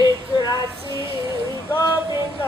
चुरासी गोविंद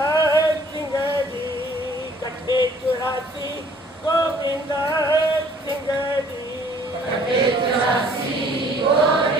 सिंह जी कटे चुरासी गोविंद सिंह जी कटे चुरासी गोविंद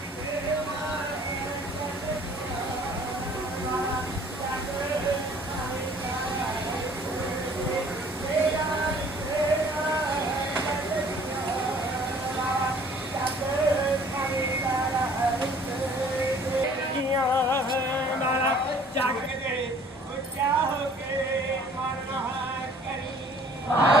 아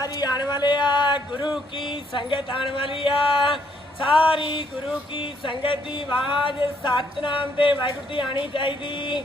ਵਾਲੇ ਜੀ ਆਣ ਵਾਲੇ ਆ, ਗੁਰੂ ਕੀ ਸੰਗਤ ਆਣ ਵਾਲੀ ਆ। ਸਾਰੀ ਗੁਰੂ ਕੀ ਸੰਗਤ ਦੀ ਆਵਾਜ਼ ਸਤਨਾਮ ਦੇ ਵਾਹਿਗੁਰੂ ਦੀ ਆਣੀ ਚਾਹੀਦੀ।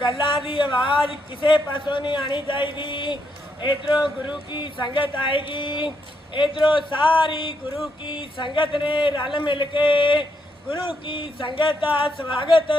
ਗੱਲਾਂ ਦੀ ਆਵਾਜ਼ ਕਿਸੇ ਪਾਸੋਂ ਨਹੀਂ ਆਣੀ ਚਾਹੀਦੀ। ਇਧਰੋਂ ਗੁਰੂ ਕੀ ਸੰਗਤ ਆਏਗੀ, ਇਧਰੋਂ ਸਾਰੀ ਗੁਰੂ ਕੀ ਸੰਗਤ ਨੇ ਰਲ ਮਿਲ ਕੇ ਗੁਰੂ ਕੀ ਸੰਗਤ ਦਾ ਸਵਾਗਤ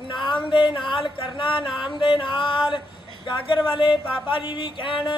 ਨਾਮ ਦੇ ਨਾਲ ਕਰਨਾ, ਨਾਮ ਦੇ ਨਾਲ ਗਾਗਰ ਵਾਲੇ ਬਾਬਾ ਜੀ ਵੀ ਕਹਿਣ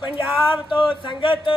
ਪੰਜਾਬ ਤੋਂ ਸੰਗਤ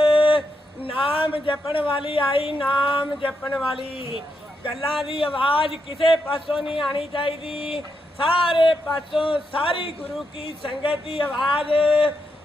ਨਾਮ ਜਪਣ ਵਾਲੀ ਆਈ, ਨਾਮ ਜਪਣ ਵਾਲੀ। ਗੱਲਾਂ ਦੀ ਆਵਾਜ਼ ਕਿਸੇ ਪਾਸੋਂ ਨਹੀਂ ਆਣੀ ਚਾਹੀਦੀ। ਸਾਰੇ ਪਾਸੋਂ ਸਾਰੀ ਗੁਰੂ ਕੀ ਸੰਗਤ ਦੀ ਆਵਾਜ਼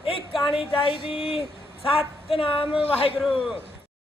ਇੱਕ ਆਣੀ ਚਾਹੀਦੀ। ਸਤਨਾਮ ਵਾਹਿਗੁਰੂ।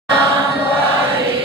ਸਤਿਨਾਮ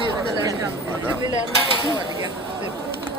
ਨਹੀਂ ਇਹ ਵੀ ਲੈਣ ਨੂੰ ਵੱਧ ਗਿਆ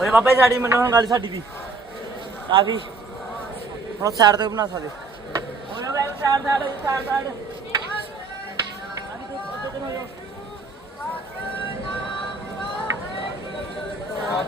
ਓਏ ਬਾਬਾ ਜੀ, ਸਾਡੀ ਮੈਨੂੰ ਹੁਣ ਗੱਲ ਸਾਡੀ ਦੀ ਕਾਫੀ ਹੁਣ ਸਾਈਡ ਤੇ ਬਣਾ ਸਕਦੇ। ਓਏ ਬਾਈ ਸਾਈਡ ਸਾਈਡ ਸਾਈਡ ਸਾਈਡ ਆਹ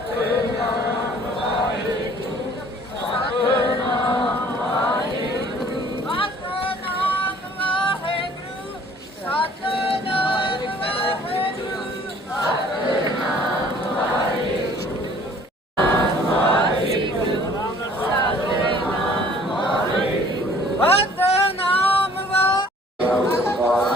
ਸਤਨਾਮ ਵਾ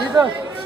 Jesus.